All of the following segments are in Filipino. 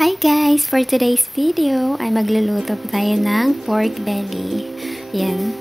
Hi guys! For today's video ay magluluto po tayo ng pork belly. Yan.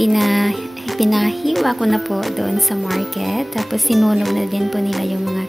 Pina, pinahiwa ko na po doon sa market. Tapos sinunog na din po nila yung mga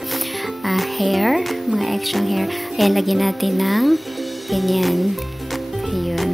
uh, hair, mga extra hair. Ayan, lagyan natin ng ganyan. Ayun.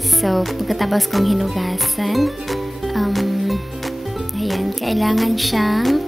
So, pagkatapos kong hinugasan, um, ayan, kailangan siyang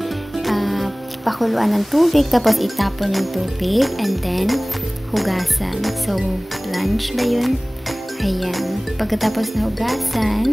uh, pakuluan ng tubig, tapos itapon yung tubig, and then, hugasan. So, lunch ba yun? Ayan. Pagkatapos na hugasan,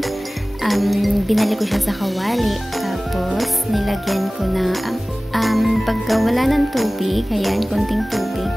um, binalik ko siya sa kawali. Tapos, nilagyan ko na, um, um, pagka wala ng tubig, ayan, konting tubig,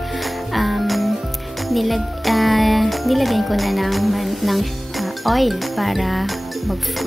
um, nilag, uh, nilagyan ko na ng, ng uh, oil para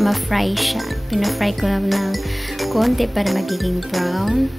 ma-fry siya. Pina-fry ko na ng konti para magiging brown.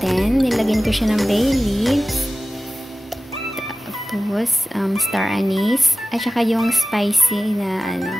Then, nilagyan ko siya ng bay leaves tapos, um, star anise. At saka yung spicy na, ano,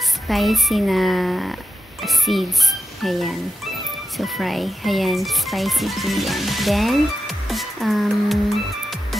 spicy na seeds. Ayan. So, fry. Ayan. Spicy po yan. Then, um,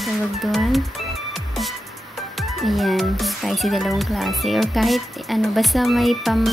tawag doon. Ayan. Spicy dalawang klase. Or kahit, ano, basta may pam,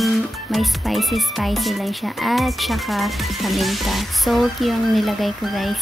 may spicy, spicy lang siya. At saka, paminta. Salt yung nilagay ko, guys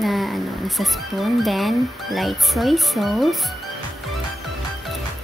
na ano, nasa spoon. Then, light soy sauce.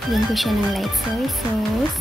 Lagyan ko siya ng light soy sauce.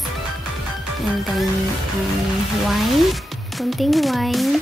And then, um, wine. Kunting wine.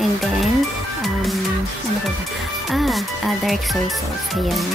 And then, um, ano ba ba? Ah, ah, dark soy sauce. Ayan.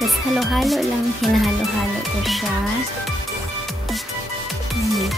Tapos, halo-halo lang. Hinahalo-halo ko siya. Hmm,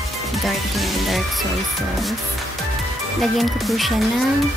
dark yan, dark soy sauce. Lagyan ko po siya ng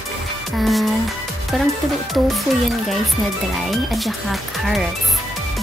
ah, Parang tofu yan guys na dry at saka carrots.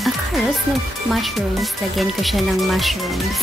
Ah, carrots? No, mushrooms. Lagyan ko siya ng mushrooms.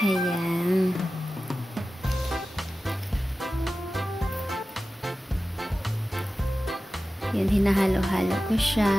Ayan. Yan, hinahalo-halo ko siya.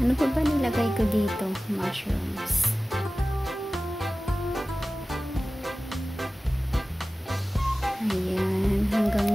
Ano pa ba nilagay ko dito? Mushrooms.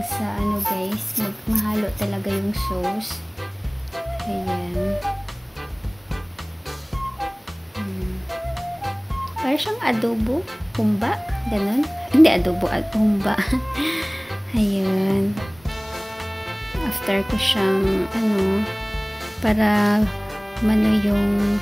Sa ano guys, magmahalo talaga yung sauce. Ayan. Hmm. Para siyang adobo, humba, ganun. Hindi adobo, humba. Ayan. After ko siyang, ano, para mano yung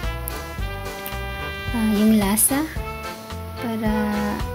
uh, yung lasa para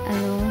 ano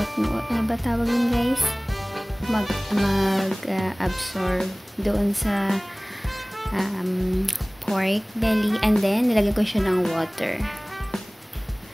manunuot-nuot. Ano ba tawag yun guys? Mag, mag uh, absorb doon sa um, pork belly. And then, nilagay ko siya ng water.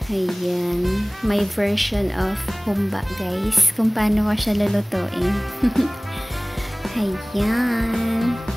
Ayan. My version of humba guys. Kung paano ko siya lulutuin. Ayan.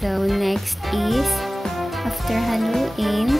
So, next is, after haluin,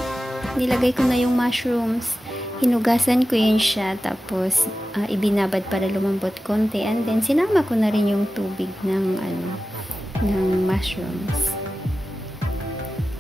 nilagay ko na yung mushrooms. Hinugasan ko yun siya, tapos uh, ibinabad para lumambot konti. And then, sinama ko na rin yung tubig ng, ano, ng mushrooms.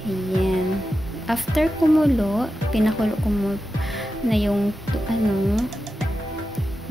Ayan. After kumulo, pinakulo ko na yung, ano,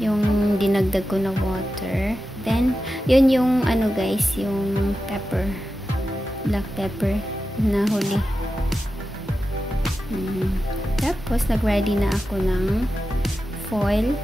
yung dinagdag ko na water. Then, yun yung, ano guys, yung pepper black pepper na huli. Hmm. Tapos, nag-ready na ako ng foil,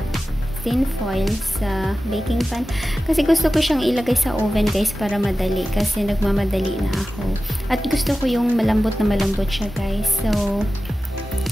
thin foil sa baking pan. Kasi gusto ko siyang ilagay sa oven guys para madali. Kasi nagmamadali na ako. At gusto ko yung malambot na malambot siya guys. So,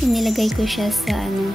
inilagay ko siya sa ano,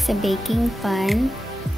sa baking pan.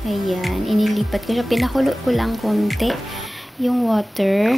Ayan, inilipat ko siya. Pinakulo ko lang konti yung water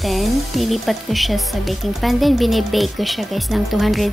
Then, nilipat ko siya sa baking pan. Then, binibake ko siya guys ng 230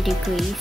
degrees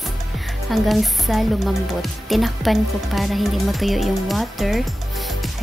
hanggang sa lumambot. Tinakpan ko para hindi matuyo yung water.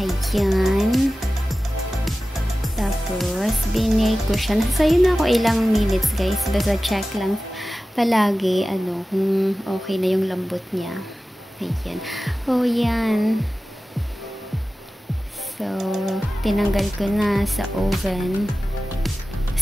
Ayan. Tapos, binake ko siya. Nasasayo na ako ilang minutes guys. Basta check lang palagi ano, kung okay na yung lambot niya. Ayan. Oh, yan. So, tinanggal ko na sa oven.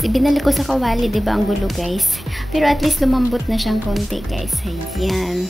Ibinalik ko sa kawali, ba diba, ang gulo, guys. Pero, at least, lumambot na siyang konti, guys. Ayan.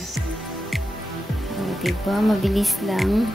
O, diba? Mabilis lang.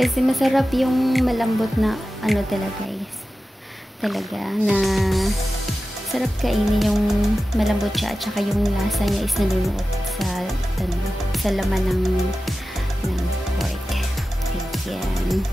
Kasi, masarap yung malambot na, ano talaga, guys. Talaga, na sarap kainin yung malambot siya at saka yung lasa niya is naluluot sa, ano, sa laman ng, ng pork. Ayan.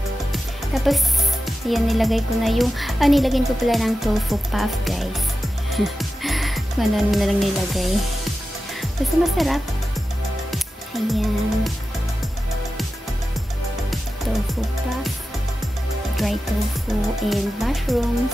Tapos, yan, nilagay ko na yung, ah, nilagyan ko pala ng tofu puff, guys. Kung ano na lang nilagay. Basta masarap. Ayan. Tofu puff. Dry tofu and mushrooms.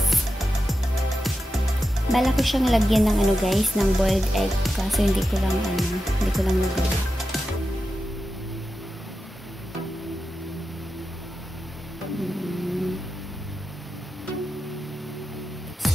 Bala ko siyang lagyan ng ano guys, ng boiled egg. Kaso hindi ko lang ano, hindi ko lang nagawa.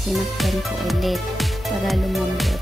Tinakpan ko ulit para lumambot.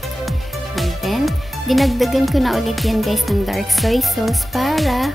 And then, dinagdagan ko na ulit yan guys ng dark soy sauce para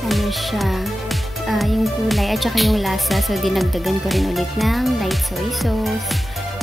ano siya, uh, yung kulay at saka yung lasa. So, dinagdagan ko rin ulit ng light soy sauce,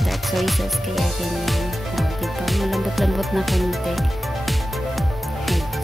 dark soy sauce, kaya ganyan. Uh, diba? Malambot-lambot na konti.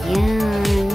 Ayan.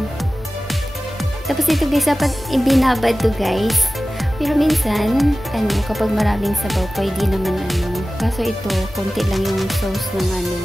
Tapos ito guys, dapat ibinabad to guys. Pero minsan, ano, kapag maraming sabaw, pwede naman ano. Kaso ito, konti lang yung sauce ng ano,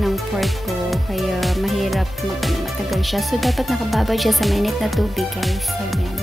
ng pork ko. Kaya mahirap mag, ano, matagal siya. So, dapat nakababad siya sa mainit na tubig, guys. Ayan.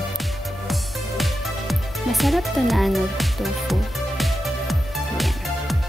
Masarap to na ano, tofu. Ayan.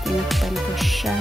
Tinakpan ko siya.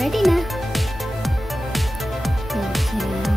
Ready na. Ayan.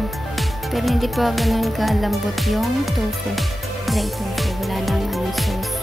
Pero hindi pa ganun kalambot yung tofu dry tofu. Wala lang ano sauce.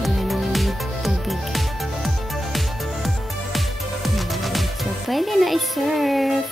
Wala nang tubig. So, pwede na i-serve.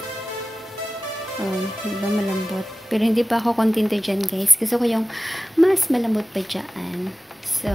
Oh, diba malambot? Pero hindi pa ako kontento dyan, guys. Gusto ko yung mas malambot pa dyan. So,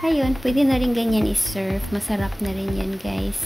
ayun, pwede na rin ganyan i-serve. Masarap na rin yan, guys.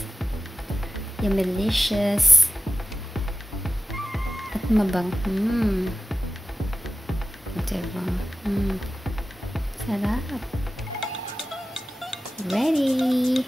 Yung delicious. At mabang. Hmm. Diba? Mm. Sarap. Ready.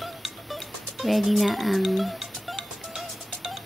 Ready na ang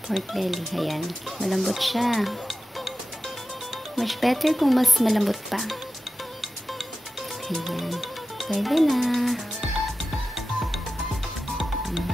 pork belly. Ayan. Malambot siya. Much better kung mas malambot pa. Ayan. Pwede na. Mm.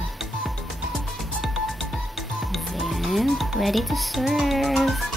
Ayan. Ready to serve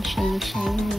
shiny shiny.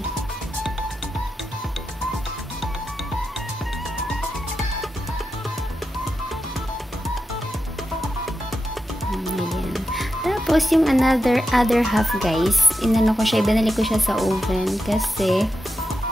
Ayan. Tapos, yung another, other half, guys, inano ko siya, ibinali ko siya sa oven kasi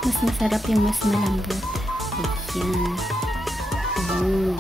mas masarap yung mas malambot. Ayan. Oh.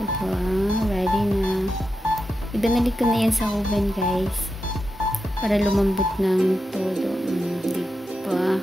Diba? Ready na. Ibinalik ko na yan sa oven, guys para lumambot ng todo. Mm, di ba?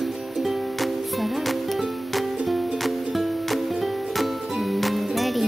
Sarap. Mm, ready.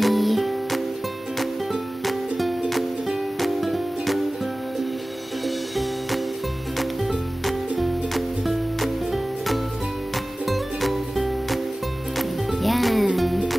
Ayan.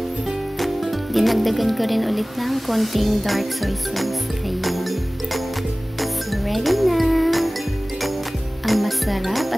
Dinagdagan ko rin ulit ng konting dark soy sauce.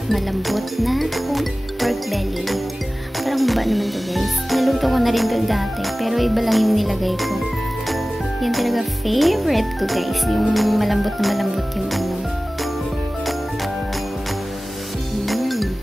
Malambot na pork belly. Parang ba naman to guys. Naluto ko na rin to dati, pero iba lang yung nilagay ko. Yan talaga favorite ko guys. Yung malambot na malambot yung ano. Mm.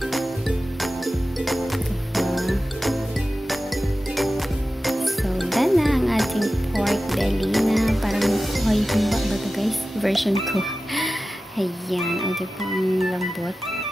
So, done na ang ating pork belly na parang, ay, humba ba to guys? Version ko. Ayan. O, diba ang lambot?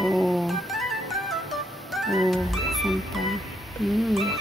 Oh. Oh, saan pa? Hmm.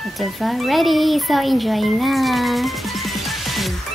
O, diba? Ready! So, enjoy na!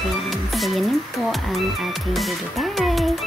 Ayan. So, yan po ang ating video. Bye!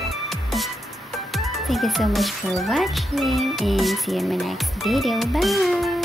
Thank you so much for watching and see you in my next video. Bye!